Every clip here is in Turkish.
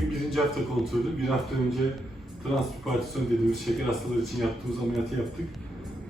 bugün birinci hafta kontrolü. Bir hafta önce transpipartisyon dediğimiz şeker hastaları için yaptığımız ameliyatı yaptık.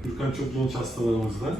Gürkan çok genç hastalarımızda.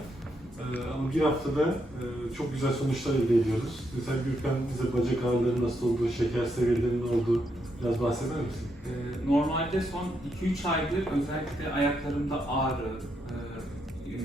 Ee, ama bir haftada e, çok güzel sonuçlar elde ediyoruz. Mesela Gürkan bize bacak ağrılarının nasıl olduğu, şeker seviyelerinin olduğu biraz bahseder misin? Ee, normalde son 2-3 aydır özellikle ayaklarımda ağrı, e, e,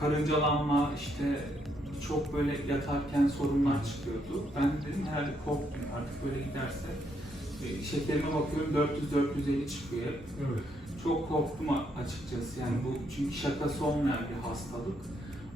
karıncalanma, işte çok böyle yatarken sorunlar çıkıyordu. Ben dedim herhalde korktum artık böyle giderse. e, Şekerime bakıyorum 400-450 çıkıyor. hep. Evet. Çok korktum açıkçası yani bu çünkü şakası olmayan bir hastalık.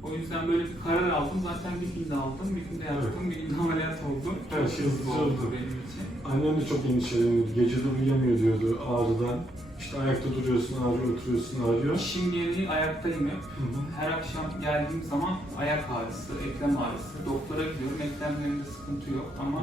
O yüzden böyle bir karar aldım. Zaten bir günde aldım, bir günde yaptım, bir günde ameliyat oldum. Çok hızlı oldu. benim için. Annem de çok endişeleniyordu. Geceleri uyuyamıyor diyordu ağrıdan. İşte ayakta duruyorsun, ağrıyor, oturuyorsun, ağrıyor. İşim gereği ayaktayım hep. Hı hı. Her akşam geldiğim zaman ayak ağrısı, eklem ağrısı. Doktora gidiyorum, eklemlerimde sıkıntı yok ama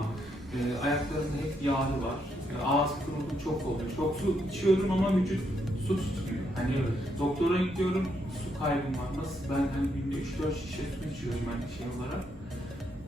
e, ayaklarımda hep ağrı var. E, ağız kuruluğu çok oluyor. Çok su içiyorum ama vücut su tutmuyor. Hani Evet. doktora gidiyorum, su kaybım var. Nasıl? Ben hani günde 3-4 şişe su içiyorum hani şey olarak.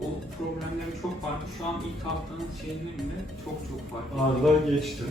O problemlerim çok vardı. Şu an ilk haftanın şeyinde bile çok çok var. Ağrılar geçti.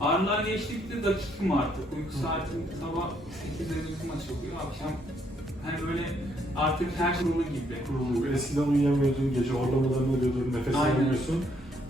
Ağrılar geçtikçe dakikim artık. Uyku saatim sabah 8'de uykum açılıyor. Akşam hani böyle artık her kurulu gibi. Kurulu. Eskiden uyuyamıyordun, gece horlamaların oluyordu, nefes Aynen. alamıyorsun.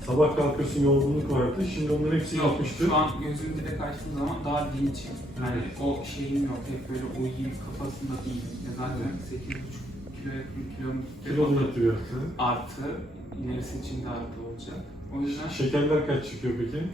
Sabah kalkıyorsun, yorgunluk vardı. Şimdi onların hepsi Yok, gitmiştir. şu an gözüm direkt açtığım zaman daha dinçim. Hani o şeyim yok, hep böyle uyuyayım kafasında değilim. Ya zaten 8,5 kilo yakın Kilo kilometre da getiriyor. artı, ilerisi için de artı olacak. O yüzden Şekerler kaç çıkıyor peki?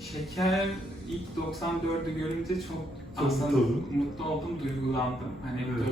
Şeker ilk 94'ü görünce çok, Çok aslında mutlu oldun. mutlu oldum, duygulandım. Hani Evet.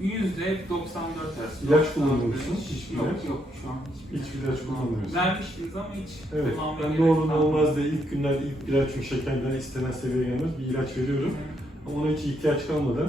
400-450. Yüzde 94 arası. İlaç 95. kullanıyor musun? Yok ilaç? yok şu an hiçbir Hiçbir ilaç kullanmıyorsun. Vermiştiniz ama hiç Evet, kullanmaya ben ne olur ne olmaz diye ilk günlerde ilk ay çünkü şekerler istenen seviyeye gelmez bir ilaç veriyorum. Hı, Ama ona hiç ihtiyaç kalmadan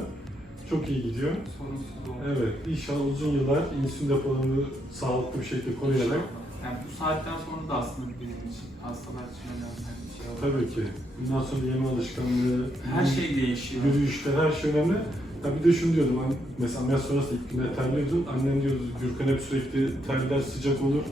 çok iyi gidiyor. Sorunsuz oldu. Evet, inşallah uzun yıllar insülin depolarını sağlıklı bir şekilde koruyarak. Yani bu saatten sonra da aslında bizim için hastalar için önemli bir şey olur. tabii ki bundan sonra yeme alışkanlığı, Her şey değişiyor. yürüyüşler, her şey önemli. Ya bir de şunu diyordum, ben mesela ameliyat sonrası ilk günde terliyordum. Annem diyordu, Gürkan hep sürekli terler, sıcak olur.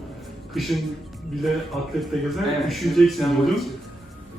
Kışın bile atletle gezer, üşüyeceksin diyordum.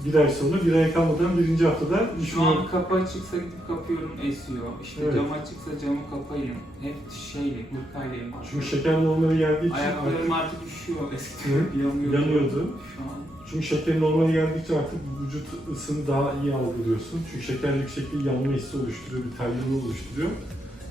Bir ay sonra, bir ay kalmadan birinci haftada Şu an kapı açıksa gidip kapıyorum esiyor. İşte Evet. cam açıksa camı kapayım. Hep şeyle, hırkaylayım. Çünkü şeker normali geldiği için Ayaklarım artık üşüyor. Eskiden yanıyordu. yanıyordu. Şu an Çünkü şeker normali geldikçe artık vücut ısını daha iyi algılıyorsun. Çünkü şeker yüksekliği yanma hissi oluşturuyor, bir terleme oluşturuyor.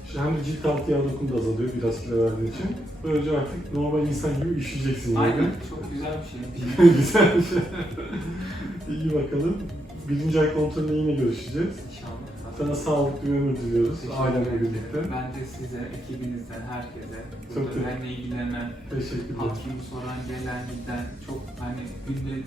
İşte hem de cilt altı yağ dokumu da azalıyor biraz kilo verdiğin için. Böylece artık normal insan gibi üşüyeceksin yani. Aynen. Çok güzel bir şey. Güzel bir şey. İyi bakalım. Birinci ay kontrolünde yine görüşeceğiz. İnşallah. Sana sağlıklı bir ömür diliyoruz Teşekkür ailemle ederim. birlikte. Ben de size, ekibinizden, herkese, Çok burada benimle ilgilenen, Teşekkürler. soran, gelen, giden çok hani günde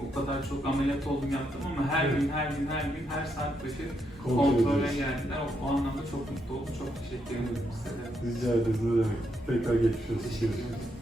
o kadar çok ameliyat oldum yaptım ama her Evet. gün, her gün, her gün, her saat başı Kontrol kontrole ediyoruz. geldiler. O, o anlamda çok mutlu oldum. Çok teşekkür ederim size de. Rica ederiz ne demek. Tekrar geçmiş olsun. Teşekkür Görüşürüz. ederim.